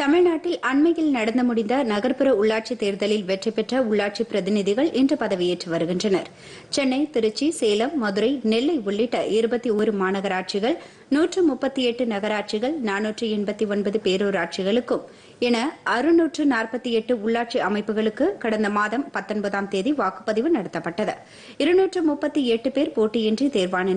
தமிழ்நாட்டில் அண்மையில் நடந்து முடிந்த நகர்ப்புற உள்ளாட்சி தேர்தலில் வெற்றி பெற்ற உள்ளாட்சி பிரதிநிதிகள் இன்று பதவியேற்று வருகின்றனர். சென்னை திருச்சி சேலம் மதுரை நெல்லை உள்ளிட்ட இருபத்தி ஒரு மாநகராட்சிகள் நூற்று முப்பத்தி எட்டு நகராட்சிகள் நானூற்று எண்பத்தி ஒன்பது பேரூராட்சிகளுக்கும் என அறுநூற்று நாற்பத்தி எட்டு உள்ளாட்சி அமைப்புகளுக்கு கடந்த மாதம் பத்தொன்பதாம் தேதி வாக்குப்பதிவு நடத்தப்பட்டது. இருநூற்று முப்பத்தி எட்டு பேர் போட்டியின்றி தேர்வான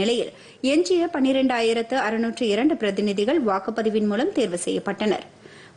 நிலையில் எஞ்சிய பனிரெண்டாயிரத்து அறுநூற்று இரண்டு பிரதிநிதிகள் வாக்குப்பதிவின் மூலம் தேர்வு செய்யப்பட்டனர்.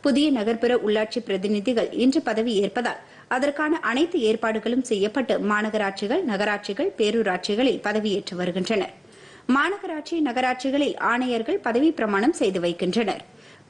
புதிய நகர்ப்புற உள்ளாட்சி பிரதிநிதிகள் இன்று பதவி ஏற்பதால் அதற்கான அனைத்து ஏற்பாடுகளும் செய்யப்பட்டு மாநகராட்சிகள் நகராட்சிகள் பேரூராட்சிகளில் பதவியேற்று வருகின்றனர். மாநகராட்சி நகராட்சிகளில் ஆணையர்கள் பதவி பிரமாணம் செய்து வைக்கின்றனர்.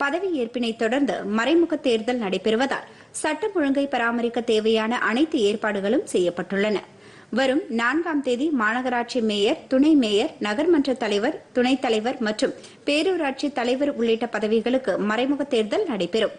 பதவியேற்பினை தொடர்ந்து மறைமுக தேர்தல் நடைபெறுவதால் சட்டம் ஒழுங்கை பராமரிக்க தேவையான அனைத்து ஏற்பாடுகளும் செய்யப்பட்டுள்ளன. வரும் நான்காம் தேதி மாநகராட்சி மேயர் துணை மேயர் நகர்மன்ற தலைவர் துணைத் தலைவர் மற்றும் பேரூராட்சி தலைவர் உள்ளிட்ட பதவிகளுக்கு மறைமுக தேர்தல் நடைபெறும்.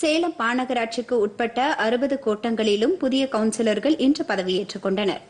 சேலம் மாநகராட்சிக்கு உட்பட்ட அறுபது கோட்டங்களிலும் புதிய கவுன்சிலர்கள் இன்று பதவியேற்றுக் கொண்டனர்.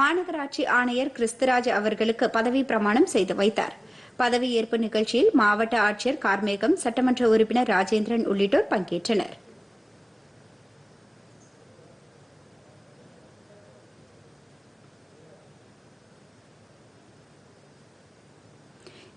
மாநகராட்சி ஆணையர் கிறிஸ்துராஜ் அவர்களுக்கு பதவி பிரமாணம் செய்து வைத்தார். பதவியேற்பு நிகழ்ச்சியில் மாவட்ட ஆட்சியர் கார்மேகம் சட்டமன்ற உறுப்பினர் ராஜேந்திரன் உள்ளிட்டோர் பங்கேற்றனர்.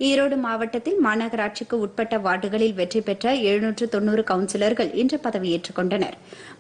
ஈரோடு மாவட்டத்தில் மாநகராட்சிக்கு உட்பட்ட வார்டுகளில் வெற்றி பெற்ற எழுநூற்று தொன்னூறு கவுன்சிலர்கள் இன்று பதவியேற்றுக் கொண்டனர்.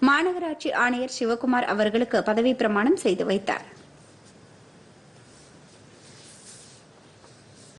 மாநகராட்சி ஆணையர் சிவக்குமார் அவர்களுக்கு பதவி பிரமாணம் செய்து வைத்தாா்